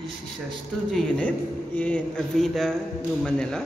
This is a studio unit in Avida, New Manila,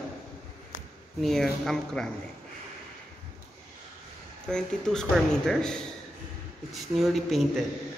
near Camp Crame. 22 square meters. It's newly painted.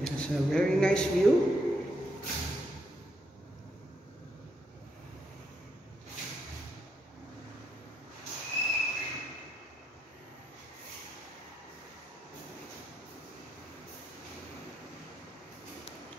It has a very nice view.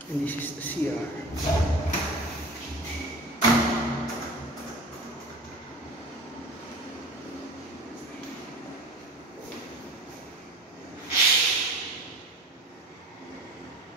And this is the CR.